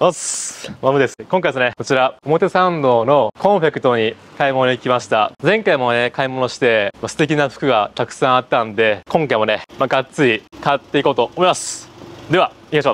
おっす。マムです。今回ですねこちら表参道のコンフェクトに買い物に来ました。前回もね買い物してまあ素敵な服がたくさんあったんで今回もね、まあ、がっつり買っていこうと思います。では行きましょ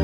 う。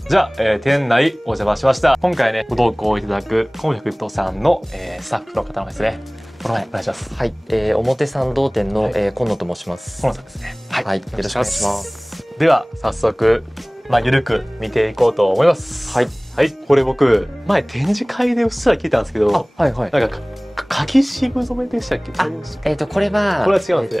じゃあ、えー店内お邪魔しました。今回ねご同行いただくコンフェクトさんの、えースタッフの方ですね。この前お願いします。はい、えー、表参道店の、はい。えー、今野と申します。河野さんですね。はい、よろしくお願いします。では早速まあゆるく見ていこうと思います。はい、はい。これ僕前展示会でうっすら聞いたんですけどはいはい。なんか柿渋染めでしたっけ？あえっ、とこれはこれは違うんですね。えっ、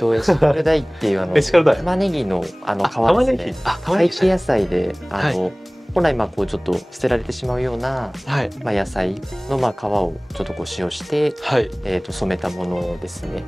とエシカルダイっていうあの 玉ねぎのあのあ玉ねぎ。皮ですね。あ玉ねぎ廃棄野菜であの、本来まあこうちょっと捨てられてしまうようなはい。まあ野菜のまあ皮をちょっとこう使用してはい。えっ、と染めたものですね。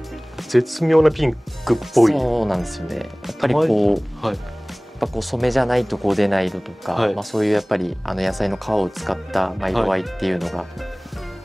絶妙なピンクっぽい。そうなんですよね。やっぱりこう。はい。やっぱこう染めじゃないとこう出ない色とか、はい。まあ、そういうやっぱりあの野菜の皮を使ったまあ色合いっていうのが、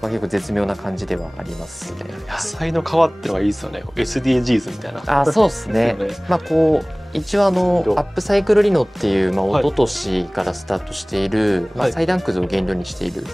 まあ、結構絶妙な感じではありますね。野菜の皮ってのがいいですよね。SDGs みたいな。あそう ですねね。まあこう一応あの色。アップサイクルリノっていう、まあ、はい一昨年からスタートしている、まあ、はい。裁断くずを原料にしている、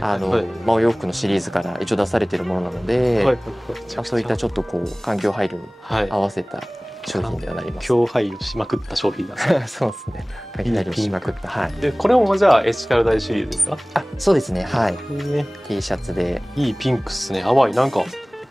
あのはい。まあ、お洋服のシリーズから一応出されているものなので、はいまあ、そういったちょっとこう環境配慮にはい。合わせた商品ではなります。今日配慮しまくった商品な。んですね。そうですね。環境配慮しまくった。はい。でこれもじゃあエシカルダイシリーズですか？あ、そうですね。はい。ね。T シャツで。いいピンクっすね。淡い。なんか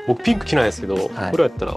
僕ピンク着ないですけど、はい。これやったら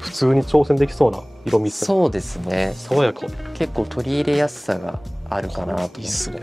普通に挑戦できそうな色味そうですね。爽やか。結構取り入れやすさがあるかなといいっすね。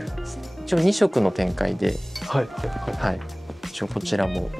一応2色の展開で、はい。はい。はいはい、一応こちらも。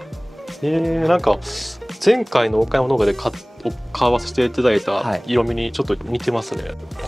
えー、なんか前回のお買い物動画で買買わせていただいたはい。色味にちょっと似てますね、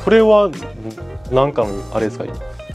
これはんなんかのあれですか？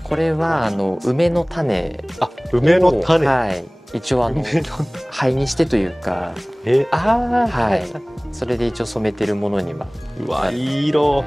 これはあの梅の種あ梅の種、をはい、一応あの 灰にしてというか、えー、ああはい、それで一応染めてるものには、うわはいいい色。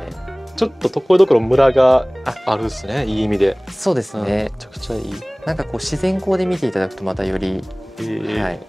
ちょっとところどころムラがあるですねいい意味で、そうですうんねめ、ちゃくちゃいい、なんかこう自然光で見ていただくとまたより、えー。はい、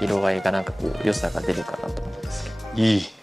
色合いがなんかこう良さが出るかなと思いますいい。ね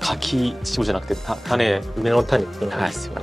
柿渋じゃなくてた種梅の種。ってい。うのがいいですよね、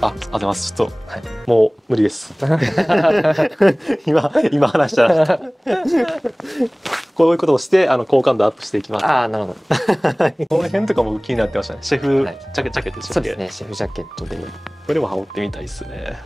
あありがとうございます。ちょっと、はいもう無理です。今今話した。らこういうことをしてあの好感度アップしていきます。ああなるほど。この辺とかも気になってましたね。シェフはい。ジャケジャケットそうですねシェフジャケットで。これも羽織ってみたいですね。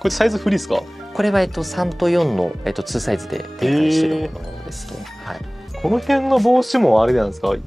これサイズフリーですか？これはえっと3と4の、えっと、2サイズで展開しているものですね、はい。この辺の帽子もあれなんですか？はい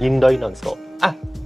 インラインなんですか？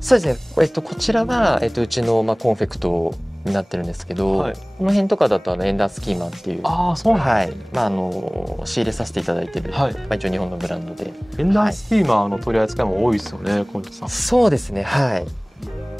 そうですね。えっとこちらはえっとうちのまあコンフェクトになってるんですけど、はいこの辺とかだとあのエンダースキーマーっていう。ああそうはい、まああの仕入れさせていただいてる、はいまあ一応日本のブランドで、エンダースティーマーの取り扱いも多いですよね、コントさん。そうですね、はい。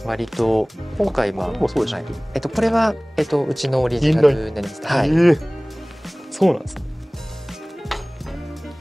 割と今回まあ、もそうでしたっけ？はいえっとこれはえっとうちのオリジナルになります。はい、えーそうなんですね。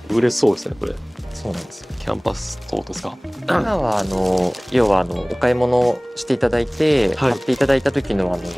売れそうですね、これ。そうなんですよ。キャンパストートですか？今はあの要はあのお買い物をしていただいて、はい買っていただいた時のあのシ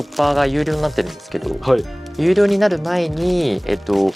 ョッパーが有料になってるんですけど、はい。有料になる前に、えっと、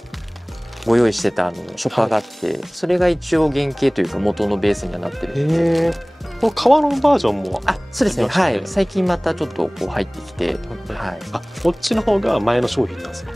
ご用意してたあのショッパーがあって、それが一応原型というか元のベースにはなってるんで。ええこの革のバージョンも。あそうですね。はい。最近またちょっとこう入ってきて、はい、あ、こっちの方が前の商品なんですね。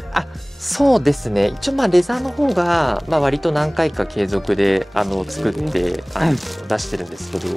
そうですね。一応まあレザーの方が、まあ、割と何回か継続であの作って、あの出してるんですけど。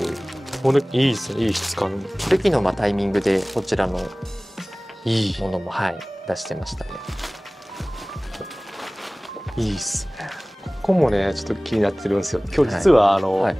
これいいですね、いい質感。時のまあタイミングでこちらのいい。ものも、はい、出してましたね。いいっすね。ここもね、ちょっと気になってるんですよ。今日実は、あの、はい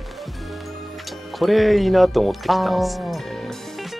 これいいなと思ってきたんですよね。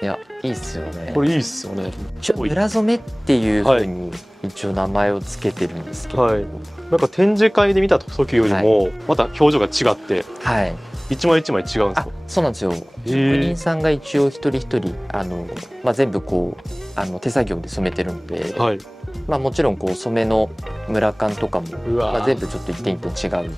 いやいいっすよねこれいいっすよね。一応裏染めっていうふうに一応名前をつけてるんですけど、はいなんか展示会で見た時よりも、また表情が違って、はい、一枚一枚違うんです。そうなんですよ職人さんが一応一人一人あの、まあ、全部こうあの手作業で染めてるので、はい。まあ、もちろんこう染めのムラ感とかも、まあ、全部ちょっと一点一点違う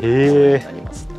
えになります、え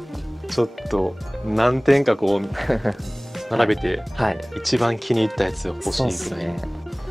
ちょっと何点かこう並べて はい。一番気に入ったやつを欲しいですね。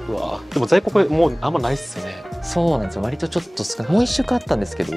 うわでも在庫これもうあんまないっすよね。そうなんですよ。割とちょっと少ないもう一色あったんですけど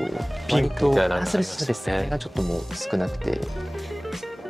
ピンクみたいなの割とあそれそうですね。ありますねあれがちょっともう少なくて。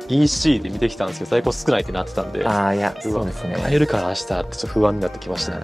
EC で見てきたんですけど在庫少ないってなってたんで。ああいやそうですね。買えるかな明日ってちょっと不安になってきましたね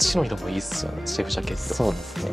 ちの色もいいっすよねシェフジャケット。そうですね。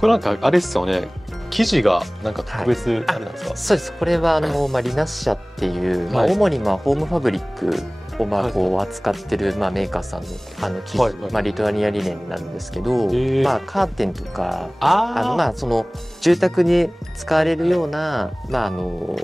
これなんかあれっすよね。生地がなんか特別あれなんですか、そうです。これはあの、まあ、リナッシャっていう、まあ、はい。主にまあホームファブリックをまはいあこう扱ってるまあメーカーさんのあの生地、はいはい。まあ、リトアニアリネンになるんですけど、ー。まあ、カーテンとかああのまあその住宅に使われるような、まああの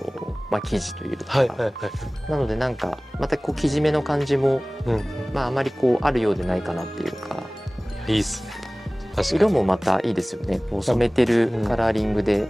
まあ、生地というか、はいはいはい。なのでなんかまたこう生地目の感じも、うん。まあ、あまりこうあるようでないかなっていうかいいっすね。色もまたいいですよね。こう染めてるうん。カラーリングで、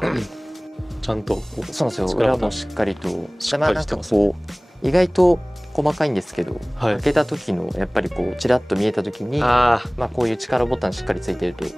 ちゃんとそうなんですよ。裏もしっかりと。しっかかりしてますこう意外と細かいんですけどはい。開けた時のやっぱりこうちらっと見えた時にあまあこういう力ボタンしっかりついてると、ま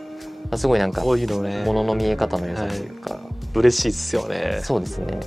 あ、すごいなんかあこういうのね。物の見え方の良さというか、嬉しいっすよね。そうですね。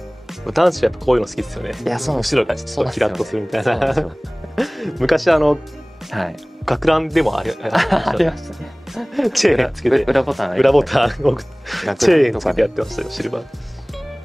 男子はやっぱこういうの好きっすよね。いやそう後ろがちょっとキラッとするみたいな。そうなんですよ。昔あのはい学ランでもあれ ありましたね。チェーンつけて。裏ボタン裏ボタンをチ学ェーンつけてやってましたよシルバ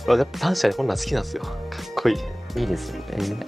ー。やっぱ男子はこんなん好きなんですよ。かっこいい。いいですよね、うん。結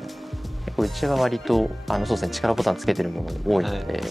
構うちは割とあのそうですね力ボタンつけてるもの多いので、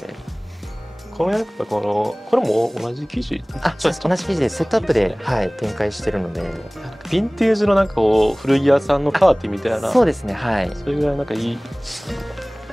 このやっぱこのこれも同じ生地？あそうです。同じ生地でセットアップで、はい、展開してるので。ヴィンテージのなんかこう古着屋さんのカーテンみたいな。そうですねはい。それぐらいなんかいい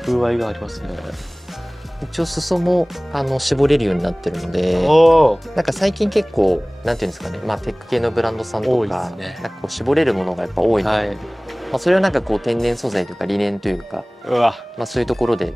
風合いがありますね。一応裾もあの絞れるようになってるのでなんか最近結構なんていうんですかね、まあ、テック系のブランドさんとか,、ねなんかこう絞れるものがやっぱ多いので、はい。まあ、それをなんかこう天然素材というか理念というか、まあ、そういうところで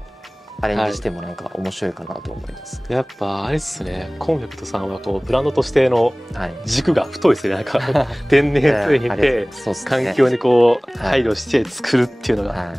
アレンジしてもなんか面白いかなと思います。やっぱあれっすね。コンフェクトさんはこうブランドとしてのはい、軸が太いですね。なんか 天然といありがとうございてますそうで環境にこうはい配慮して作るっていうのがはい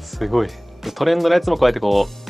すごい。トレンドのやつもこうやってこう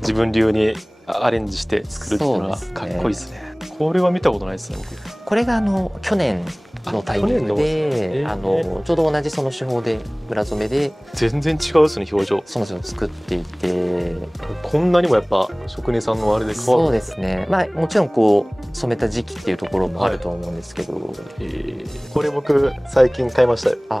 自分流にアレンジして作るっていうのがそうですねかっこいいですね。これは見たことないですね。僕これがあの去年のタイミングで、えーあのちょうど同じその手法で裏染めで全然違うですね表情。その人を作っていてこんなにもやっぱ職人さんのあれで変わる。そうですねまあもちろんこう染めた時期っていうところもあると思うんですけど、えーこれ僕最近買いましたよ。あ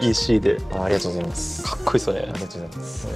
EC であありがとうございますかっこいいですよねあり。がとうございます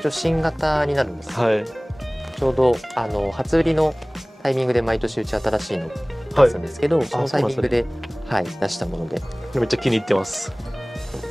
一応新型になるんです、はい。ちょうどあの初売りのタイミングで毎年うち新しいのはい出すん。ですけど、そのタイミングではい、出したものでめっちゃ気に入ってます。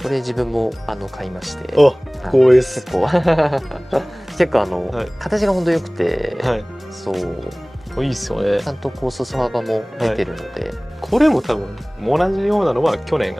これ自分もあの買いましてあ、はい光栄です。結構 結構あの、はい形が本当良くて、はい。そういいっすよねち。ゃんとこう裾幅も出てるので、これも多分同じようなのは去年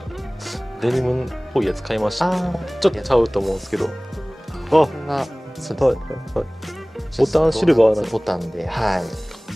デニムっぽいやつ買いました。ああちょっとちゃうと思うんですけど。あ、そうですはいはい。ボタンシルバーなのボタンではい。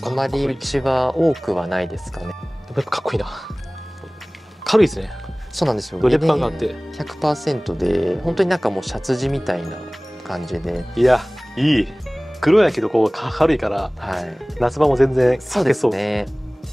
あまりうちは多くはないですかね。やっぱかっこいいな。軽いですね。そうなんですよ。ドレッパーがあっリて。ネン100%で本当になんかもうシャツ地みたいな感じで。いや、いい。黒やけどこうか軽いからはい。夏場も全然そうですね。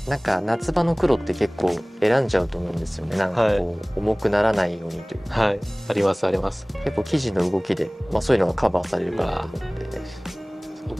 なんか夏場の黒って結構選んじゃうと思うんですよね。なんかこう、重くならないようにというか。はい。ありますあります。結構生地の動きで、まあ、そういうのがカバーされるかなと思って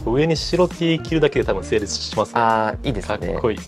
上に白 T 着るだけで多分成立しますね。ああいいですかっねこいい。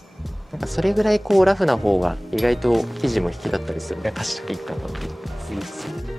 なんかそれぐらいこうラフな方が意外と生地も引き立ったりするね確かいいかなと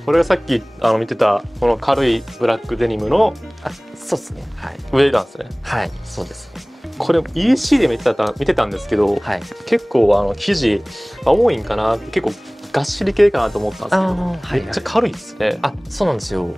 これがさっきあの見てたこの軽いブラックデニムのあそうですねはい上なんですね。はいそうですねこれ EC で見てた見てたんですけど、はい結構あの生地が多いんかな結構がっしり系かなと思ったんですけど、あーはいめっちゃ軽いですね。あそうなんですよめ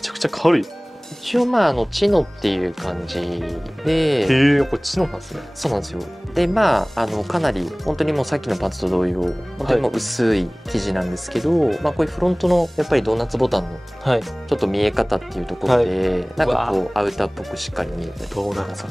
ちゃくちゃ軽い。一応まああのチノっていう感じへでえ、こっちのなんですね。そうなんですよ。でまああのかなり本当にもうさっきのパンツと同様本当にもう薄い生地なんですけど、まあこういうフロントのやっぱりドーナツボタンのはい。ちょっと見え方っていうところで、なんかこううアウターっぽくしっかり見えたりどうなんですか。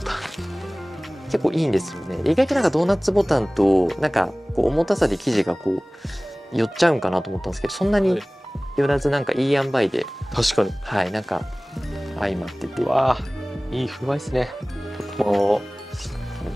結構いいんですよね。意外となんかドーナツボタンとなんかこう重たさで生地がこう寄っちゃうんかなと思ったんですけどそんなに寄らずなんかいい塩梅で。確かに。はいなんか相まっててうわあ、いい風合いですね。とても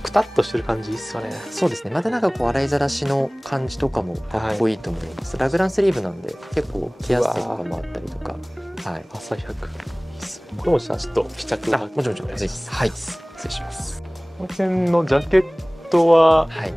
くたっとしてる感じいいっすよね。そうですね。またなんかこう洗いざらしの感じとかもかっこいいと思います、ラグランスリーブなんで結構着やすさとかもあったりとか。はい。朝100。いいっですこれもじゃあちょっと試着あもちろんもちろん。ぜひ。はい。失礼します。この辺のジャケットははい。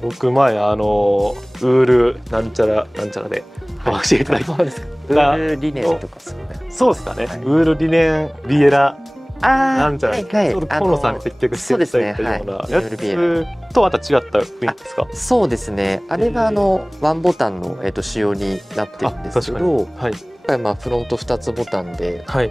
僕前あのウールなんちゃらなんちゃらで教えていただいた、そうですか。ウールリネンとかですよねそうですかね、はい。ウールリネンビエラあなんちゃら、はいはい。ちょっと河野さんに接客していただいたようなやつとまた違った雰囲気。ですかそうですね。あれはあのワンボタンの、えっと仕様になってるんですけどはい。やっぱりまあフロント2つボタンで。はい。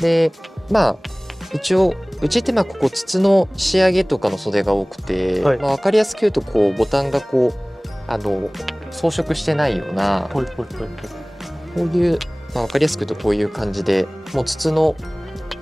でまあ一応うちってまあここ筒の仕上げとかの袖が多くて、はい。まあ、分かりやすく言うとこうボタンがこうあの装飾してないようなほいほいほい。こういう、まあ、分かりやすく言うとこういう感じでもう筒の、ま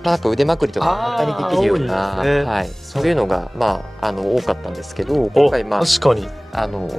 あ、なんか腕まくりとか簡単にできるような、ね。はい、そういうのが、まあ、あの多かったんですけどお今回、まあ確かに。あの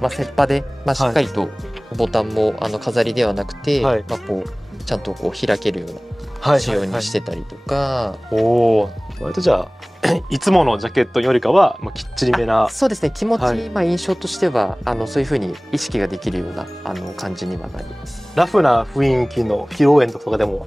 まあ、切羽で、まあ、しっかりとボタンも、あの飾りではなくて、はい。まあ、こうちゃんとこう開けるようはな仕様にしてたりとか、おお割とじゃあ いつものジャケットよりかは、まあ、きっちりめなそうですね。気持ち、はい。まあ、印象としてはあのそういうふうに意識ができるようなあの感じにはなります。ラフな雰囲気の披露宴とかでも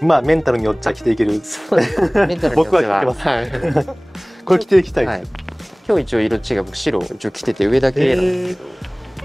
まあメンタルによっちゃ着ていける。メンタルによって僕は着てます。はい。これ着ていきたい。はい。です、今日一応色違う僕白を一応着てて上だけなんで。す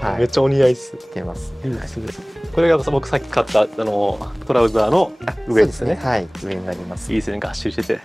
えー。はい。めっちゃお似合いっす。着てます。いいですね。これが僕さっき買ったあのトラウザーのあ上ですね。そうはい。上になります。いい。ですね。がっしりしてて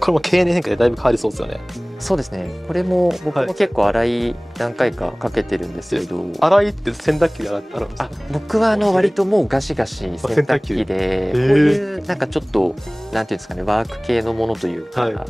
これも経年変化でだいぶ変わりそうですよね。そうですね。これも僕はい。も結構洗い何回かかけてるんですけど、洗いって洗濯機で洗洗うんですあか僕はあの割ともうガシガシ洗濯機でこういうなんかちょっとなんていうんですかねワーク系のものというか、はい。ま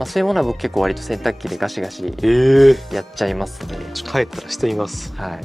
あ、そういうものは僕結構割と洗濯機でガシガシええ。やっちゃいますね。ちょっと帰ったらしてみます。は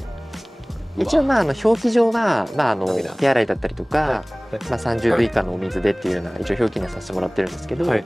い、一応まああの表記上は、まあ、あの手洗いだったりとか、はい。まあ、30度以下のお水でっていうような一応表記にはさせてもらってるんですけど、はい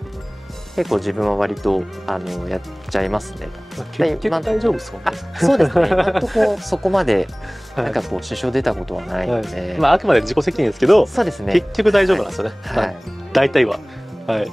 結構自分は割とあのやっちゃいますね。結局大丈夫ですもんね。あそうですね。今んとこそこまではい。なんかこう支障出たことはないので、まああくまで自己責任ですけどそうですね。結局大丈夫なんですよね、はい、まあ大体は。はい。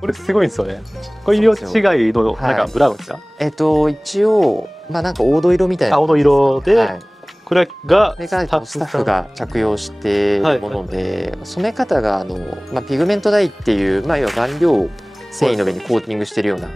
これすごいんですよね。これ色違いのはい。なんかブラウンですか、えっ、と一応まあなんか黄土色みたいな。青の色で、はい、これがスタッフが着用しているもので、染め方があの、まあ、ピグメントダイっていう、まあ、要は顔料を繊維の上にコーティングしてるような、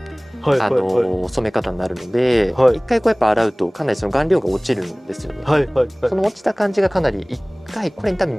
あはいはいはい。の染め方になるので、はい。一回こうやっぱ洗うとかなりその顔料が落ちるんですよね。はいはいはい。その落ちた感じがかなり一回これ多分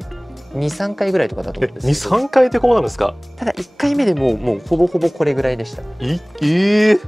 23回ぐらいとかだと思うんです二けど。三回でこうなんですか？ただ1回目でもうもうほぼほぼこれぐらいでした。いええで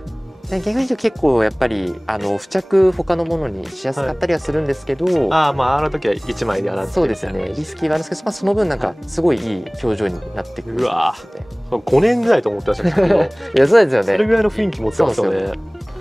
結構やっぱりあの付着他のものにしやすかったりはするんですけど、ああまああの時は一枚で洗ってそうですね。リスキーはあるんですけど、まあ、その分なんかすごいいい表情になってくるうわね。5年ぐらいと思ってましたけど。いやそうですよね。それぐらいの雰囲気持ってますよね。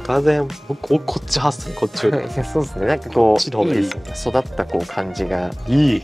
がぜん僕ここっち発すねこっちより。い やそうですね。なんかここう育ったこう感じが。いい。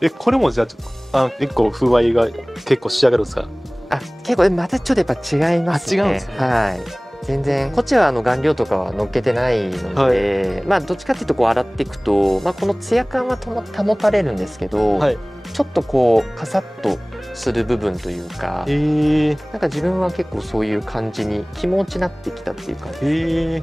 えこれもじゃああ結構風合いが結構仕上がるんですか？あ結構またちょっとやっぱ違いますね。あ違うんですね。はい全然こっちはあの顔料とかは乗っけてないので、まあどっちかっていうとこう洗っていくと、まあ、このツヤ感は保たれるんですけど、はい。ちょっとこうカサッとする部分というかええ。なんか自分は結構そういう感じに気持ちなってきたっていうかええ。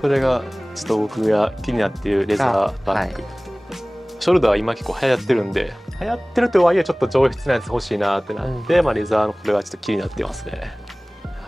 これがちょっと僕が気になっているレザーバッグ、ショルダーは今結構流行ってるんで流行ってるとはいえちょっと上質なやつ欲しいなってなって、まあ、レザーのこれはちょっと気になってますね。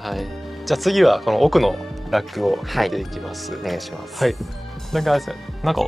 はいじゃあ次はこの奥のラックを見ていきます。お願いします。はい、なんかあれですよね。なんか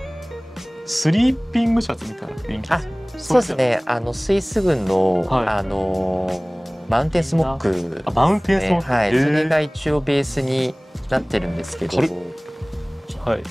スリーピングシャツみたいな雰囲気ですね。そうですね。あのスイス軍の、はい。あのーマウンテンスモック、あマウンテンスモック。はい、それが一応ベースになってるんですけど。はい。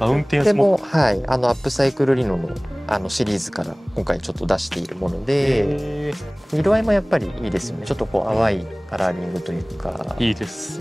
マウンテンでスモもはい。あのアップサイクルリノのあのシリーズから今回ちょっと出しているもので、へ色合いもやっぱりいいですよね。ちょっとこう淡いカラーリングというか。ー、いいです。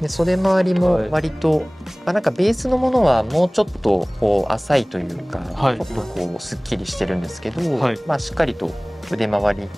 で袖周りも割と、まあ、なんかベースのものはもうちょっとこう浅いというか、はい。ちょっとこうすっきりしてるんですけど、はい。まあしっかりと腕周り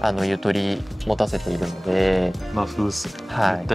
あのゆとり持たせているので、まあフース。はい。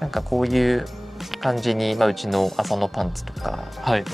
なんかこういう感じに、まあ、うちの朝のパンツとかはい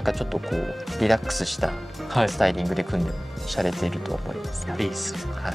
なんかちょっとこうリラックスしたはい。スタイリングで組んでも洒落ていると思います。いいっすね。はい。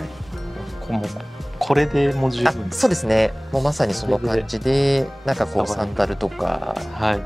こもうこれでもう十あ分そうですね。もうまさにその感じでなんかこうサンダルとか。はい。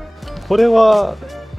これは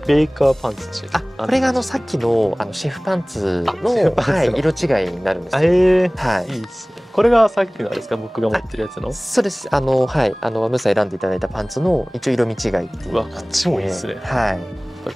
ベーカーパンツあこれがあのさっきのあのシェフパンツのはい、色違いになるんですよ。えはい。ー、いいですね。これがさっきのあれですか？僕が持ってるやつの？そうです。あのはい。あのムーさん選んでいただいたパンツの一応色味違いっていううわこっちもいいですね。はい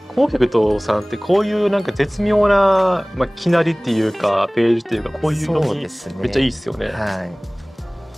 コンフェクトさんってこういうなんか絶妙な、まあ、きなりっていうかベージュっていうかこういう色味そうですね。めっちゃいいですよね。はい。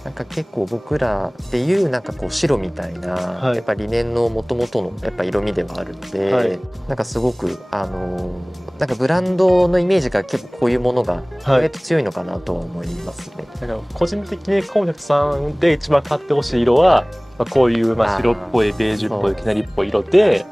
なんか結構僕らでいうなんかこう白みたいな、はい。やっぱリネンの元々のやっぱ色味ではあるんで、はい。なんかすごくあのーなんかブランドのイメージが結構こういうものがと強いのかなとは思いますね。だから個人的にコンフェクトさんで一番買ってほしい色は、まあ、こういうまあ白っぽいベージュっぽいきなりっぽい色で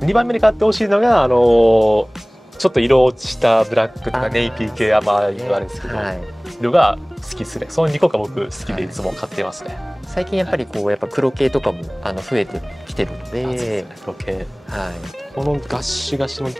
2番目に買ってほしいのがあのーちょっと色落ちたブラックとかネイピー系甘い色あるんですけど、はい、色が好きですね。その2個が僕好きでいつも買ってますね。最近やっぱりこうやっぱ黒系とかもあの増えてきてるのでね、黒系。はい、このガッシガシの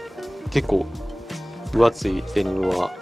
結構分厚いデニムは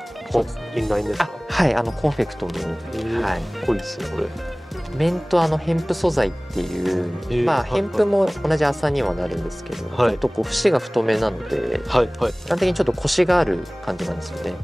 インラインですあかはい。あのコンフェクトの。えー。はい。濃いですねこれ。面とあのヘンプ素材っていう、えーまあはいヘンプも同じ麻にはなるんですけど、はい。ちょっとこう節が太めなのではいはい。基本的にちょっとコシがある感じなんですよね。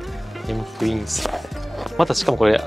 インフインスまたしかもこれ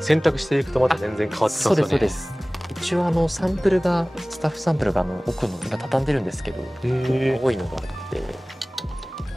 選択していくとまた全然変わってきますよね。そうですそうです。一応あのサンプルがスタッフサンプルがあの奥の今畳んでるんですけどへー。多いのがあって、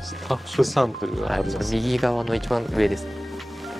スタッフサンプルがあります。右側の一番上です。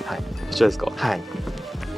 はい、こちらですか？はい、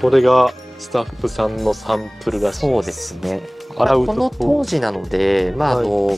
これがスタッフさんのサンプルらしいそうですね。こ。の当時なのでまああの、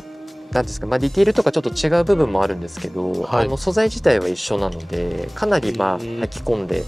なんですかまあ、ディテールとかちょっと違う部分もあるんですけど、はい。あの素材自体は一緒なのでかなりまあへー。履き込んで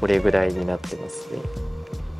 これぐらいになってますね。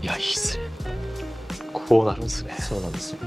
いやいいっすね。こうなるんですね。そうなんですよ、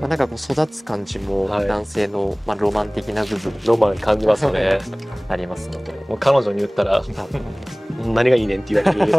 まあ、なんかこう育つ感じもはい。男性の、まあ、ロマン的な部分。ロマン感じますよね。ありますので、もう彼女に言ったら 何がいいねんって言われる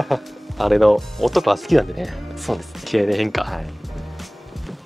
あれの男は好きなんでね。そうですね経年変化。はい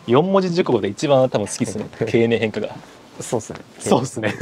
四文字熟語で一番多分好きですね。経年変化が。そうですねそうですね。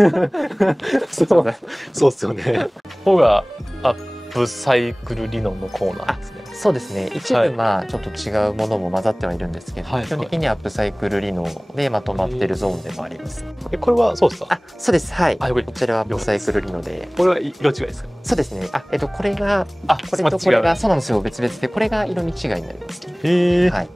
そうそうっすよね。ここがアップサイクル理論のコーナーですね。そうですね。一はい。部まあちょっと違うものも混ざってはいるんですけど、はい基本的にはアップサイクル理能でまとまってるゾーンでもあります、えこれはそうですか？あそうです。はい。こちらはアップサイクル理能で。これは色違いですか？そうですね。あえっとこれがあこれとこれがそうなんですよ。別々で。これが色味違いになります。ねへえ、はい。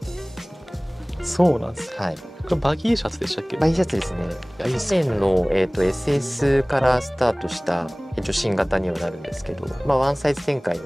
そうなんです。はい。これバギーシャツでしたっけ？バイシャツですね。いやいいっす去年の、えー、と SS からスタートした一応新型にはなるんですけど、まあ、ワンサイズ展開の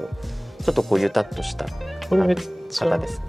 ちょっとこうゆたっとしたこれめっちゃ型です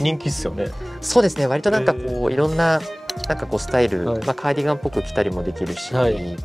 人気っすよね。そうですね。割となんかこういろんななんかこうスタイル、はい。まあ、カーディガンっぽく着たりもできるし、はい。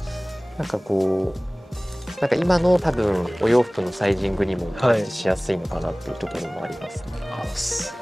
なんかこうなんか今の多分お洋服のサイジングにもしやすいのかなっていうところもあります、ね。あす。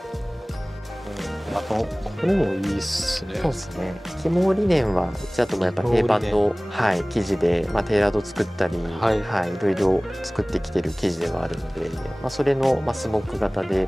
うん、あとこれもいいっすね。そうですね紐理念はうちだともやっぱ定番の、はい、生地で、まあ、テーラード作ったり、はいはい、いろいろ作ってきてる生地ではあるので、まあ、それの、まあ、スモーク型で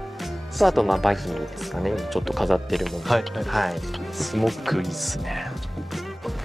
とあとまあバギーですかねちょっと飾ってるものはいはいはい、スモックいいっすね。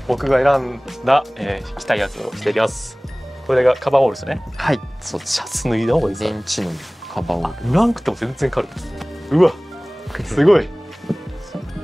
僕が選んだ、えー、着たいやつを着ていきます。これがカバーオールですね。はい、そうシャツ脱いだ方がいいですか。全知のカバーをあ、脱がんくても全然軽いです。うわ、すごい。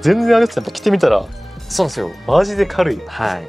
全然あれですやっぱ着てみたらそうなんですよマジで軽い。はい。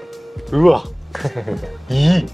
うわ、いい。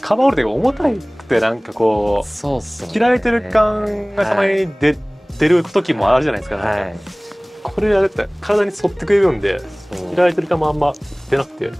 カバーオールって重たくてなんかこうそうっすね。着られてる感がたまに出,、出る時もあるじゃないですか。はい。これやると体に沿ってくれるんでそう着られてる感もあんま出なくて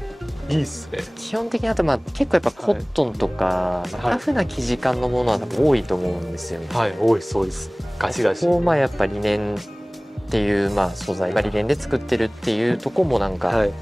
いいっすね。基本的にあとまあ結構やっぱコットンとか、まあはいタフな生地感のものは多分多いと思うんですよね。はい、多いです多いです。ガシガシ。まあやっぱリネンっていうまあ素材、まあ、リネンで作ってるっていうとこもなんかはい。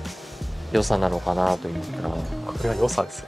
良さなのかなというか、これが良さですよ。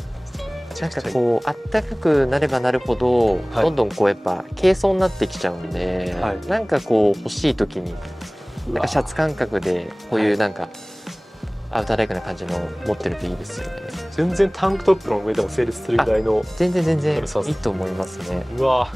なんかこうあったかくなればなるほど、はいどんどんこうやっぱ軽装になってきちゃうんで、はいなんかこう欲しい時にうなんかシャツ感覚でこういうなんかアウターライクな感じの持ってるといいですよね。全然タンクトップの上でも成立するぐらいの。全然全然いいと思いますね。うわ。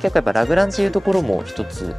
結構やっぱラグランっていうところも一つ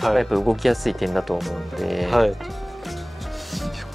はいやっぱ動きやすい点だと思うんで、はい。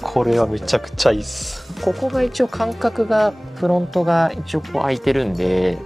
これはめちゃくちゃいいっす。ここが一応間隔がフロントが一応こう開いてるんで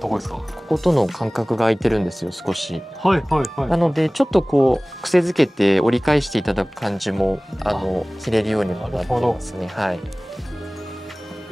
どこですか？こことの間隔が空いてるんですよ少し。はいはいなのでちょっとこう癖づけて折り返していただく感じもあの着れるようにもなってますね。はい。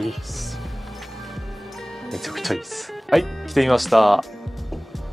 いいっす。めちゃくちゃいいっす。はい着てみました。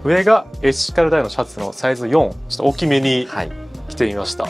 上がエシカルダイのシャツのサイズ4ちょっと大きめにはい。着てみました。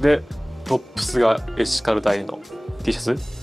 でトップスがエシカルダイの T シャツ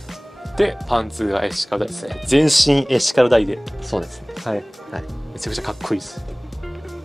でパンツがエシカルダイですね。全身エシカルダイで。そうですね。はい、はい。めちゃくちゃかっこいいです。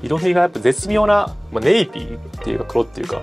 色味がやっぱ絶妙な、まあ、ネイビーっていうか黒っていうか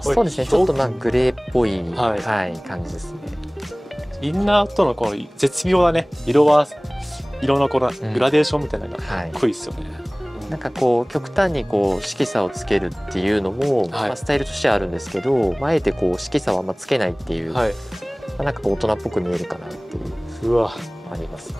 そうですね。ちょっとまあグレーっぽい、ははいい感じですね。インナーとのこの絶妙なね色は色のこのん。グラデーションみたいなのがかはい。っこいいですよね、なんかこう極端にこう色差をつけるっていうのも、はい。まあ、スタイルとしてはあるんですけど、まあ、あえてこう色差はあんまつけないっていう、はいまあ、なんか大人っぽく見えるかなっていううわ。あります。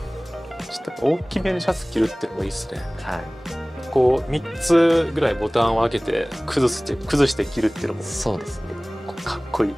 ちょっと大きめのシャツ着るってのもいいですね。はい、こう3つぐらいボタンを開けて崩して崩して着るっていうのも。そうですね。かっこいい。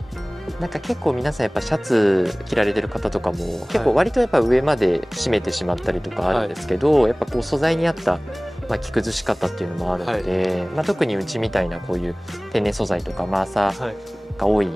なんか結構皆さんやっぱシャツ着られてる方とかも結構割とやっぱ上まで締めてしまったりとかあるんですけど、やっぱこう素材に合ったまあ着崩し方っていうのもあるので、まあ、特にうちみたいなこういう天然素材とかマーサーはいが多い、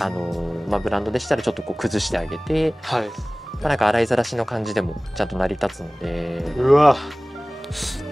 あのーまあ、ブランドでしたらちょっとこう崩してあげて、はい。まあ、なんか洗いざらしの感じでもちゃんと成り立つので。うわ。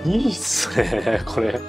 いいっすねこれ。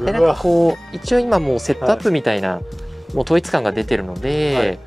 うでなんかわ。こう一応今もうセットアップみたいな、もう統一感が出てるので、はい。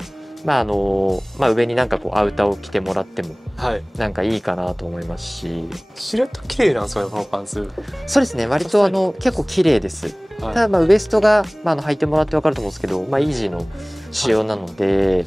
まああのまあ、上になんかこうアウターを着てもらってもはい。なんかいいかなと思いますし。シルエット綺麗なんですよねこのパンツ。そうですね割とあの結構綺麗です、はいただまあウエストが、まあ、あの履いてもらって分かると思うんですけど、まあ、イージーの仕様なので、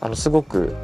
あのすごく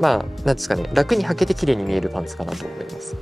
まあなんですかね楽に履けて綺麗に見えるパンツかなと思います。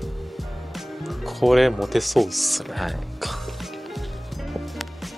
これモテそうっすね。はい。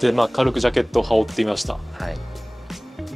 でまあ軽くジャケットを羽織ってみました。は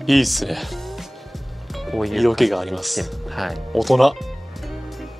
い、いいっすね。こういう色気があります。はい。大人。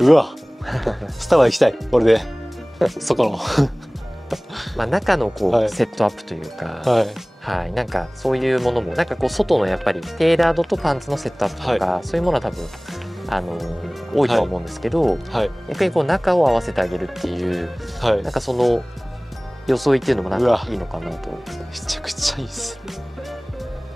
うわ。スタバ行きたい。これで。そこのまあ、中のこう、はい。セットアップというか、はい。はい、なんかそういうものもなんかこう外のやっぱりテーラードとパンツのセットアップとか、そういうものは多分あのー多いとは思うんですけど、はい。逆にこう中を合わせてあげるっていうはい。なんかその装いっていうのもなんかいいのかなと。めちゃくちゃいいっす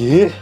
ええ？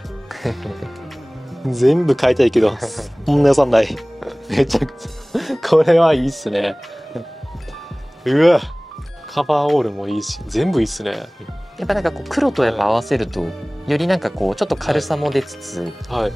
全部買いたいけど こんな予算ない。めちゃくちゃ。これはいいっすね。うわカバーオールもいいし全部いいっすね。やっぱなんかこう黒とやっぱ合わせると、よりなんかこうちょっと軽さも出つつ、はい。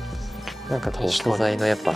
なんかこう素材のやっぱ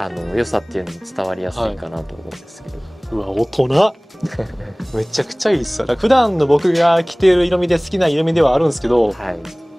あの良さっていうのも伝わりやすいかなと思うんですけど、うわ大人。めちゃくちゃいいっす。普段の僕が着ている色味で好きな色味ではあるんですけどは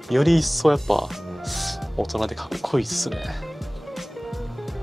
い、より一層やっぱうん。大人でかっこいいっすね。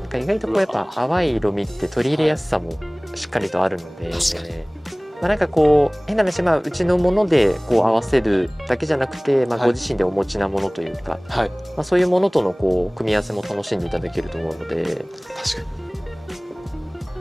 なんか意外とこうやっぱ淡い色味って取り入れやすさもしっかりとあるので、確かにまあ、なんかこう変な話、まあ、うちのものでこう合わせるだけじゃなくて、まあ、はい。ご自身でお持ちなものというか、はい。まあ、そういうものとのこう組み合わせも楽しんでいただけると思うので。確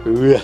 かに。うわ。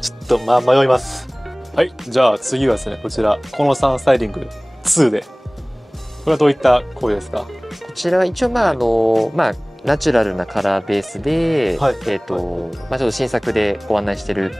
ちょっとまあ迷います。はい。じゃあ次はですねこちらこのサンスタイリング2で。これはどういった声ですか？こちらは一応まああのまあナチュラルなカラーベースで、はい。えっ、と、まあちょっと新作でご案内してる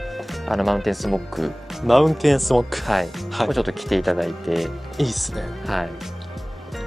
あのマウンテンスモック、マウンテンスモックはい、はをちょっと着ていただいて、いいいっすね。はい。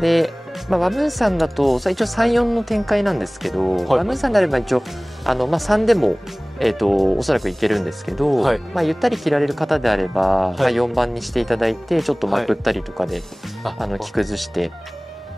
で、まあワムーンさんだと、一応3、4の展開なんですけど、はい。ワムーンさんであれば一応あのまあ3でも。えー、とおそらくいけるんですけど、はい。まあ、ゆったり着られる方であれば、まあ、はい4番にしていただいてちょっとまはいくったりとかで、ああの着崩して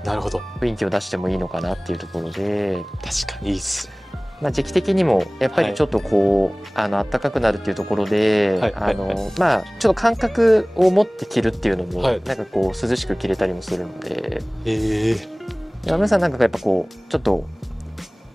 なるほど。雰囲気を出してもいいのかなっていうところで、確かにいいっすねまあ、時期的にもやっぱはい。りちょっとこう、あの暖かくなるっていうところで、はい。あのまあちょっと感覚を持って着るっていうのも、はい。なんかこう涼しく着れたりもするので。ええ山村さんなんかやっぱこうちょっと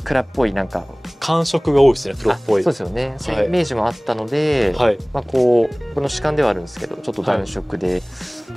蔵っぽいなんか。感触が多いですね黒っぽい。あそうですよね。そういうイメージもあったので、はい。まあこうこの主観ではあるんですけどちょっと暖色で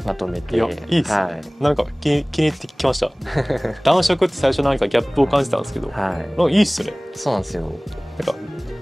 まとめて、いやいいっすね。はい。なんか気に気に入ってきました。暖色って最初なんかギャップを感じたんですけどなんはい、かいいっすね。そうなんですよ。なんか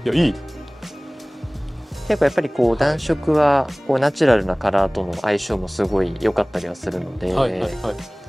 いやいい。結構やっぱりこう暖色はこうナチュラルなカラーとの相性もすごい良かったりはするので、はいはいはい。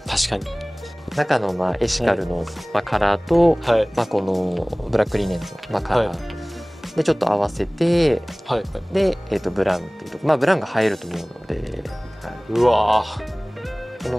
確かに中のまあエシカルのまあカラーと、はい。まあ、このブラックリネンのまあカラー、はい。でちょっと合わせてはい。はいで、えー、とブラウンっていうとまあブラウンが映えると思うので、はうわ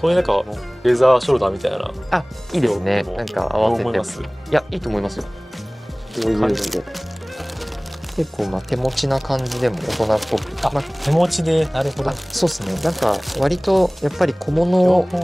これなんかレザーショルダーみたいな。あいいですね。なんか合わせていやいいと思いますよ。こういうので。結構まあ手持ちな感じでも大人っぽく。あま手持ちでなるほあそうですね。なんか割とやっぱり小物を方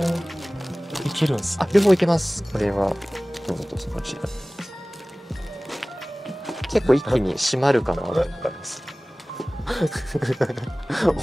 いけるんすあ両方いけます。これはどうぞどうぞこちら。結構一気に締まるかな。と思います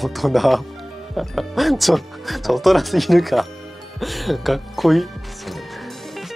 大人。ちょちょ大人すぎるか。かっこいい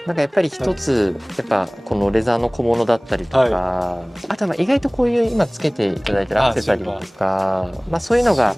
なんかやっぱり一つやっぱこのレザーの小物だったりとか、あとはまあ意外とこういう今つけていただいてるアクセサリーとかまあそういうのがね。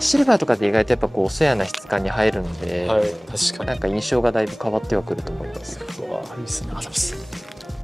シルバーとかで意外とやっぱこうおしゃれな質感に入るので、はい確かに。なんか印象がだいぶ変わってはくると思います。うわいいっすね。あざっす。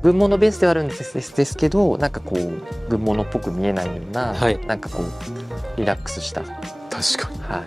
軍物ベースではあるんですですけどなんかこう軍物っぽく見えないような、はい。なんかこうリラックスした、は確か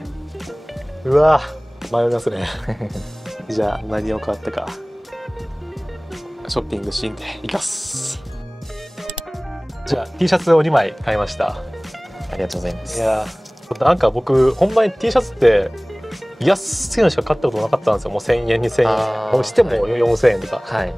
に。い、うわ迷いますね じゃあ何を買ったか。ショッピングシーンでいきます。じゃあ T シャツを2枚買いました。ありがとうございます。いやーなんか僕ほんまに T シャツって安いのしか買ったことなかったんですよ。もう1000円2000あー円しても4000円とか、はい。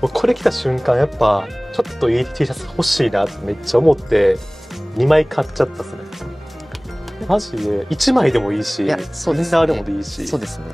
僕これ着た瞬間やっぱちょっといい T シャツ欲しいなってめっちゃ思って2枚買っちゃったっすね。マジで？1枚でもいいしいやそうですね。インナーでもいいし。そうですね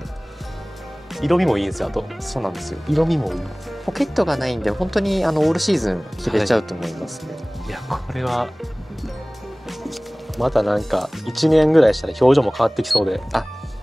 色味もいいんですよあと。そうなんですよ。色味もいい。ポケットがないんで本当にあのオールシーズン着れちゃうと思いますね、いやこれはまたなんか1年ぐらいしたら表情も変わってきそうで。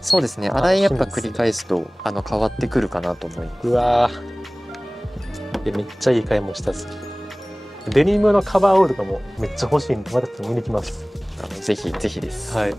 そうですね。洗いやっぱ繰り返すとあの変わってくるかなと思います。うわー。めっちゃいい買い物したっす。デニムのカバーオールとかもめっちゃ欲しいんでまたちょっと見に来ます。あのぜひぜひです、はい。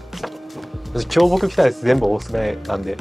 私今日僕来たやつ全部おすすめなんで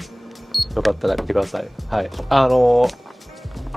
よかったら見てください。はい。あのー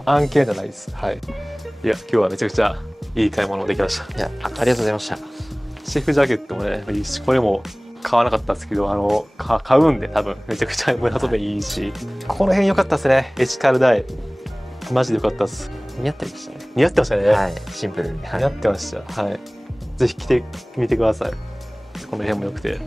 案件じゃないです。はい。いや今日はめちゃくちゃいい買い物できました。いやあありがとうございました。シェフジャケットもねいいしこれも買わなかったんですけどあのか買うんで多分。めちゃくちゃ村袖いいし。この辺良かったですね。エチカルダイ。マジで良かったです。似合ってましたね。似合ってましたね、はい。シンプルに、はい。似合ってました。はい。ぜひ着てみてください。この辺も良くて。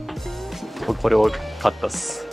僕これを買ったっす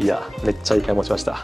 いやめっちゃいい買い物しました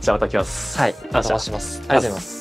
じゃあまた来ますはい、あお邪魔します。ありがとうございます。